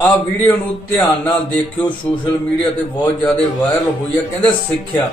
ਆ ਵੀਡੀਓ ਨੂੰ ਧਿਆਨ ਨਾਲ ਦੇਖਿਓ, ਸੋਸ਼ਲ ਮੀਡੀਆ ਤੇ ਬਹੁਤ ਜ਼ਿਆਦਾ ਵਾਇਰਲ ਹੋਈ ਹੈ ਕਹਿੰਦੇ ਸਿੱਖਿਆ।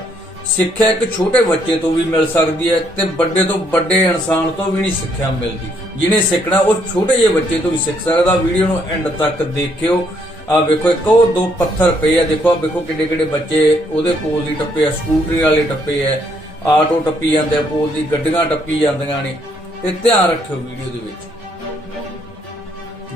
ਸਿੱਖਿਆ ਇੱਕ ਛੋਟੇ ਬੱਚੇ ਤੋਂ ਵੀ ਮਿਲ ਸਕਦੀ ਹੈ ਤੇ ਵੱਡੇ ਤੋਂ ਵੱਡੇ ਇਨਸਾਨ ਤੋਂ ਵੀ ਨਹੀਂ ਸਿੱਖਿਆ ਮਿਲਦੀ। ਜਿਹਨੇ ਸਿੱਖਣਾ, ਉਹ ਛੋਟੇ ਜਿਹੇ ਬੱਚੇ ਤੋਂ ਵੀ ਸਿੱਖ ਸਕਦਾ। ਵੀਡੀਓ ਨੂੰ ਐਂਡ ਤੱਕ ਦੇਖਿਓ। ਆ ਵੇਖੋ, ਇੱਕ ਉਹ ਦੋ ਪੱਥਰ ਪਏ ਆ। ਦੇਖੋ, ਆ ਵੇਖੋ ਕਿੱਡੇ ਕਿੱਡੇ ਬੱਚੇ ਉਹਦੇ ਕੋਲ ਦੀ ਟੱਪੇ ਆ, ਸਕੂਟਰੀ ਵਾਲੇ ਟੱਪੇ ਆ, ਆਟੋ ਟੱਪੀ ਜਾਂਦੇ ਆ ਕੋਲ ਦੀ ਗੱਡੀਆਂ ਟੱਪੀ ਜਾਂਦੀਆਂ ਨੇ। ਤੇ ਧਿਆਨ ਰੱਖਿਓ ਵੀਡੀਓ ਦੇ ਵਿੱਚ।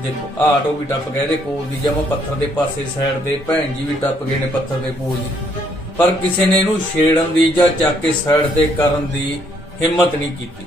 ਦੇਖੋ, ਆਹ ਆਟੋ ਵੀ ਟੱਪ ਗਏ ਦੇ ਕੋਲ ਦੀ ਜਮਾ ਪੱਥਰ ਦੇ ਪਾਸੇ ਸਾਈਡ ਤੇ ਭੈਣ ਜੀ ਵੀ ਟੱਪ ਗਏ ਨੇ ਪੱਥਰ ਦੇ ਕੋਲ ਦੀ ਪਰ ਕਿਸੇ ਨੇ ਇਹਨੂੰ ਛੇੜਨ ਦੀ ਜਾਂ ਚੱਕ ਕੇ ਸਾਈਡ ਤੇ ਕਰਨ ਦੀ ਹਿੰਮਤ ਨਹੀਂ ਕੀਤੀ।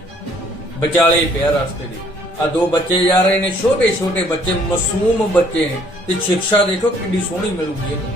ਵਿਚਾਲੇ ਪਿਆ ਰਸਤੇ ਦੇ। ਆ ਦੋ ਬੱਚੇ ਜਾ ਰਹੇ ਨੇ ਛੋਟੇ ਛੋਟੇ ਬੱਚੇ, ਮਾਸੂਮ ਬੱਚੇ ਨੇ। ਤੇ ਸਿੱਖਿਆ ਦੇਖੋ ਕਿੰਨੀ ਸੋਹਣੀ ਮਿਲੂਗੀ ਇਹਨੂੰ।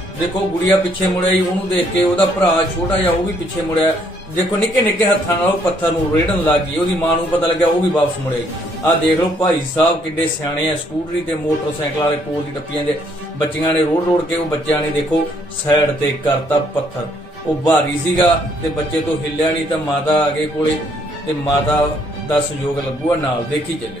ਦੇਖੋ, ਗੁੜੀਆ ਪਿੱਛੇ ਮੁੜਿਆ ਜੀ, ਉਹਨੂੰ ਦੇਖ ਕੇ ਉਹਦਾ ਭਰਾ ਛੋਟਾ ਜਿਹਾ, ਉਹ ਵੀ ਪਿੱਛੇ ਮੁੜਿਆ। ਦੇਖੋ ਨਿੱਕੇ ਨਿੱਕੇ ਹੱਥਾਂ ਨਾਲ ਉਹ ਪੱਥਰ ਨੂੰ ਰੇੜਨ ਲੱਗ ਗਈ, ਉਹਦੀ ਮਾਂ ਨੂੰ ਪਤਾ ਲੱਗਿਆ, ਉਹ ਵੀ ਵਾਪਸ ਮੁੜਿਆ ਜੀ। ਆ ਦੇਖ ਲਓ ਭਾਈ ਸਾਹਿਬ ਕਿੱਡੇ ਸਿਆਣੇ ਆ, ਸਕੂਟਰੀ ਤੇ ਮੋਟਰਸਾਈਕਲ ਵਾਲੇ ਕੋਲ ਦੀ ਟੱਪੀਆਂ ਦੇ ਬੱਚੀਆਂ ਨੇ ਰੋੜ ਰੋੜ ਕੇ ਉਹ ਬੱਚਿਆਂ ਨੇ ਦੇਖੋ ਸਾਈਡ ਤੇ ਕਰਤਾ ਪੱਥਰ। ਉਹ ਭਾਰੀ ਸੀਗਾ ਤੇ ਬੱਚੇ ਤੋਂ ਹਿੱਲਿਆ ਨਹੀਂ ਤਾਂ ਮਾਤਾ ਆ ਗਏ ਕੋਲੇ ਤੇ ਮਾਤਾ ਦਾ ਸਹਿਯੋਗ ਲੱਗੂਗਾ, ਨਾਲ ਦੇਖੀ ਚੱਲੇ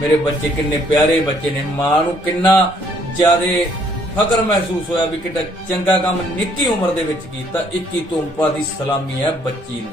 ਮੇਰੇ ਬੱਚੇ ਕਿੰਨੇ ਪਿਆਰੇ ਬੱਚੇ ਨੇ, ਮਾਂ ਨੂੰ ਕਿੰਨਾ ਜ਼ਿਆਦੇ ਫਕਰ ਮਹਿਸੂਸ ਹੋਇਆ ਵੀ ਕਿੱਡਾ ਚੰਗਾ ਕੰਮ ਨਿੱਕੀ ਉਮਰ ਦੇ ਵਿੱਚ ਕੀਤਾ 21 ਤੋਂਪਾ ਦੀ ਸਲਾਮੀ ਹੈ ਬੱਚੀ ਨੂੰ।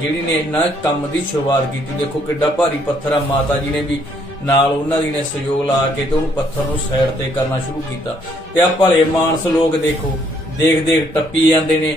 ਜਿਹੜੀ ਨੇ ਇਹਨਾਂ ਕੰਮ ਦੀ ਸ਼ੁਰੂਆਤ ਕੀਤੀ, ਦੇਖੋ ਕਿੱਡਾ ਭਾਰੀ ਪੱਥਰ ਆ ਮਾਤਾ ਜੀ ਨੇ ਵੀ ਨਾਲ ਉਹਨਾਂ ਦੀ ਨੇ ਸਹਿਯੋਗ ਲਾ ਕੇ ਤੇ ਉਹਨੂੰ ਪੱਥਰ ਨੂੰ ਸਾਈਡ ਤੇ ਕਰਨਾ ਸ਼ੁਰੂ ਕੀਤਾ। ਤੇ ਆ ਭਲੇ ਮਾਨਸ ਲੋਕ ਦੇਖੋ ਦੇਖ ਦੇਖ ਟੱਪੀ ਜਾਂਦੇ ਨੇ,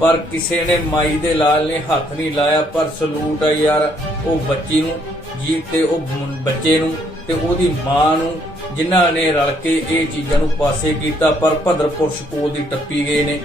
ਪਰ ਕਿਸੇ ਨੇ ਮਾਈ ਦੇ ਲਾਲ ਨੇ ਹੱਥ ਨਹੀਂ ਲਾਇਆ, ਪਰ ਸਲੂਟ ਆ ਯਾਰ, ਉਹ ਬੱਚੀ ਨੂੰ ਜੀ ਤੇ ਉਹ ਬੱਚੇ ਨੂੰ ਤੇ ਉਹਦੀ ਮਾਂ ਨੂੰ, ਜਿਨ੍ਹਾਂ ਨੇ ਰਲ ਕੇ ਇਹ ਚੀਜ਼ਾਂ ਨੂੰ ਪਾਸੇ ਕੀਤਾ, ਪਰ ਭਦਰ ਪੁਰਸ਼ ਕੋਲ ਦੀ ਟੱਪੀ ਗਏ ਨੇ।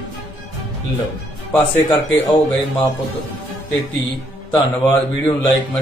ਲਓ, ਪਾਸੇ ਕਰਕੇ ਆਓ ਗਏ ਮਾਂ ਪੁੱਤ। ਤੇ ਧੀ ਧੰਨਵਾਦ। ਵੀਡੀਓ ਨੂੰ ਲਾਈਕ ਮੈਂ